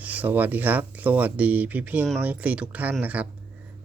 สวัสดีครับ สวัสดีพี่พี่น้องเอฟซีทุกท่านนะครับ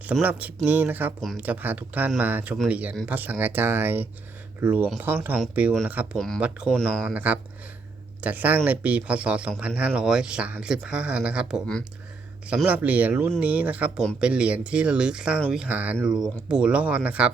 สำหรับคลิปนี้นะครับ ผมจะพาทุกท่านมาชมเหรียญพระสังฆจาย หลวงพ่อทองปิวนะครับ ผมวัดโคนอนนะครับจัดสร้างในปีพศ 2535 นะครับผมสำหรับเหรียญรุ่นนี้นะครับ ผมเป็นเหรียญที่ระลึกสร้างวิหารหลวงปู่รอดนะครับ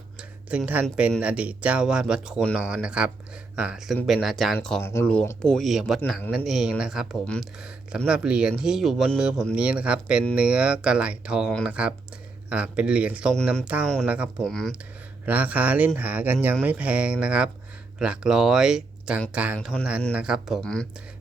ซึ่งท่านเป็นอดีตเจ้าวาดวัดโคนอนนะครับอ่าซึ่งเป็นอาจารย์ของหลวงปู่เอี่ยมวัดหนังนั่นเองนะครับ ผมสำหรับเหรียญที่อยู่บนมือผมนี้นะครับ เป็นเนื้อกระไหลทองนะครับอ่าเป็นเหรียญทรงน้ำเต้านะครับ ผมราคาเล่นหากันยังไม่แพงนะครับ หลักร้อยกลางๆเท่านั้นนะครับ ผม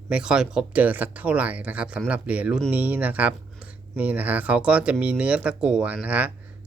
ไม่ค่อยพบเจอสักเท่าไหร่นะครับสำหรับเหรียญรุ่นนี้นะครับนี่นะฮะเขาก็จะมีเนื้อตะกั่วนะฮะ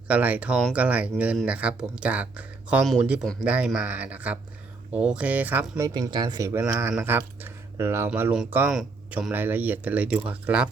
กระไหลทองกระไหลเงินนะครับ ผมจาก ข้อมูลที่ผมได้มานะครับ โอเคครับไม่เป็นการเสียเวลานะครับ เรามาลงกล้องชมรายละเอียดกันเลยดีกว่าครับ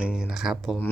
นี่นะครับผม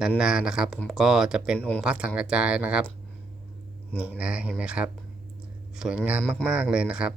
ด้านหน้านะครับ ผมก็จะเป็นองค์พระสังฆจายนะครับนี่นะเห็นไหมครับ สวยงามมากๆเลยนะครับ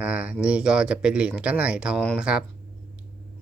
อ่านี่ก็จะเป็นเหรียญกระไหลทองนะครับ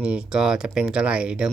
นี่ก็จะเป็นกระไหล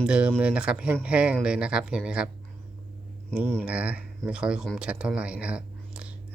เดิมๆเลยนะครับ แห้งๆเลยนะครับเห็นไหมครับ นี่นะ ไม่ค่อยคมชัดเท่าไหร่นะฮะ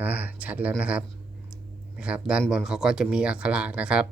อ่าชัดแล้วนะครับนะครับ ด้านบนเขาก็จะมีอักขระนะครับ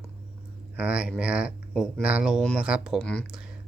อ่าเห็นไหมฮะอุนาโลมนะครับ ผม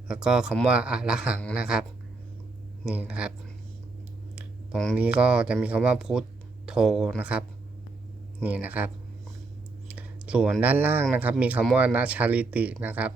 แล้วก็คำว่าอะระหังนะครับ นี่นะครับ ตรงนี้ก็จะมีคำว่าพุทโธนะครับ นี่นะครับ ส่วนด้านล่างนะครับ มีคำว่านาชาลิตินะครับ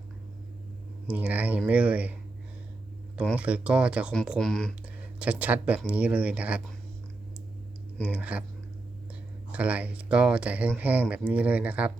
นี่นะเห็นไหมเอ่ยตัวหนังสือก็จะคมๆ ชัดๆแบบนี้เลยนะครับนี่นะครับกระไหลก็จะแห้งๆแบบนี้เลยนะครับ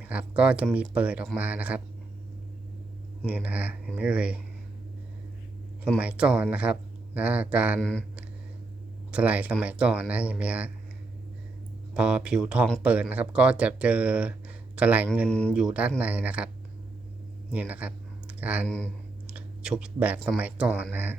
นะครับ ก็จะมีเปิดออกมานะครับนี่นะฮะเห็นไหมเอ่ยสมัยก่อนนะครับนะการสไลด์สมัยก่อนนะเห็นไหมฮะพอผิวทองเปิดนะครับ ก็จะเจอกระไหลเงินอยู่ด้านในนะครับนี่นะครับ การชุบแบบสมัยก่อนนะฮะ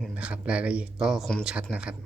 นี่นะครับรายละเอียดก็คมชัดนะครับ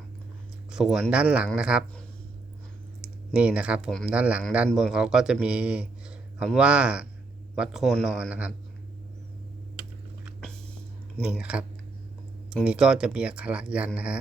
ส่วนด้านหลังนะครับ นี่นะครับ ผมด้านหลังด้านบนเขาก็จะมีคำว่าวัดโคนอนนะครับ นี่นะครับตรงนี้ก็จะมีอักขระยันนะฮะ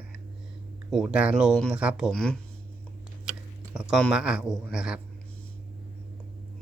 อูดาโลมนะครับ ผม แล้วก็มะอาอูนะครับ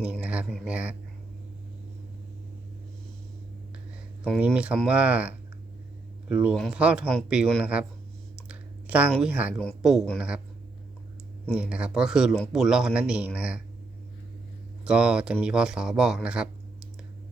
นี่นะครับเห็นไหมฮะตรงนี้มีคำว่า หลวงพ่อทองปิวนะครับ สร้างวิหารหลวงปู่นะครับ นี่นะครับ ก็คือหลวงปู่รอดนั่นเองนะฮะก็จะมีพศบอกนะครับ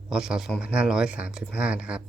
พศ2535 นะครับ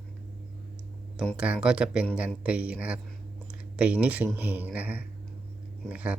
ตรงกลางก็จะเป็นยันตีนะครับ ตีนิสิงเหนะฮะเห็นไหมครับ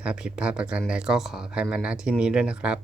ถ้าผิดพลาดประการใดก็ขออภัยมาณที่นี้ด้วยนะครับ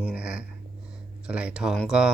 นี่นะฮะกระไหลทองก็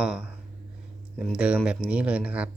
เดิมๆแบบนี้เลยนะครับ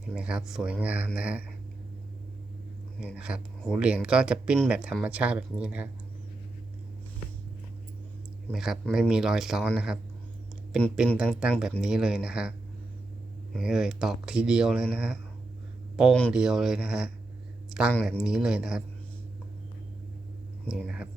เห็นไหมครับ สวยงามนะฮะนี่นะครับหูเหรียญก็จะปิ้นแบบธรรมชาติแบบนี้นะเห็นไหมครับ ไม่มีรอยซ้อนนะครับ เป็นเป็นตั้ง ๆ แบบนี้เลยนะฮะนี่เลยตอกทีเดียวเลยนะฮะโป้งเดียวเลยนะฮะตั้งแบบนี้เลยนะครับ นี่นะครับ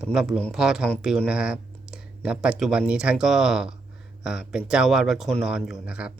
สำหรับหลวงพ่อทองปิวนะครับณปัจจุบันนี้ท่านก็ เป็นเจ้าวาดวัดโคนอนอยู่นะครับ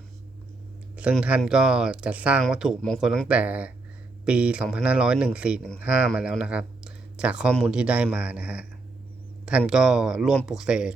ซึ่งท่านก็จะสร้างวัตถุมงคลตั้งแต่ปี 2514-15 มาแล้วนะครับ จากข้อมูลที่ได้มานะฮะ ท่านก็ร่วมปลุกเสก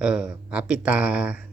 เอ่อพระปิตา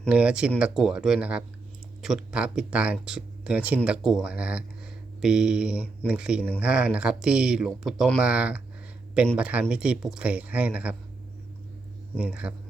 เนื้อชินตะกั่วด้วยนะครับ ชุดพระปิตาเนื้อชินตะกั่วนะฮะปี 1415 นะครับ ที่หลวงปู่โตมาเป็นประธานพิธีปลุกเสกให้นะครับ นี่นะครับ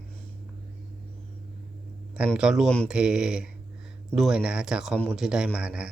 ท่านก็ร่วมเทด้วยนะจากข้อมูลที่ได้มานะ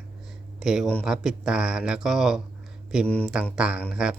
เทองค์พระปิดตาแล้วก็พิมพ์ต่างๆนะครับ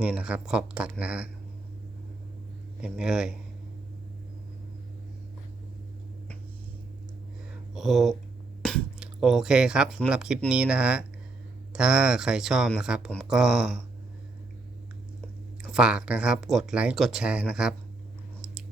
นี่นะครับขอบตัดนะฮะเห็นไหมเอ่ยโอโอเคครับสำหรับคลิปนี้นะฮะ ถ้าใครชอบนะครับ ผมก็ ฝากนะครับ กดไลค์กดแชร์นะครับ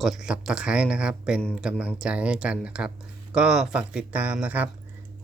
กด subscribe นะครับ เป็นกำลังใจให้กันนะครับ ก็ฝากติดตามนะครับ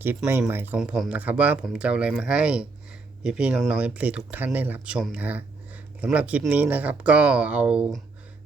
คลิปใหม่ๆของผมนะครับ ว่าผมจะเอาอะไรมาให้พี่ๆน้องๆ FC ทุกท่านได้รับชมนะฮะสำหรับคลิปนี้นะครับก็เอา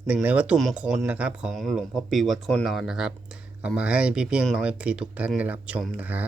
หนึ่งในวัตถุมงคลนะครับ ของหลวงพ่อปิววัดโคนอนนะครับ เอามาให้พี่ๆน้องเอฟซีทุกท่านได้รับชมนะฮะ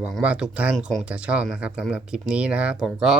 หวังว่าทุกท่านคงจะชอบนะครับสำหรับคลิปนี้นะฮะผมก็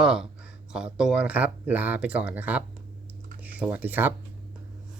ขอตัวนะครับ ลาไปก่อนนะครับ สวัสดีครับ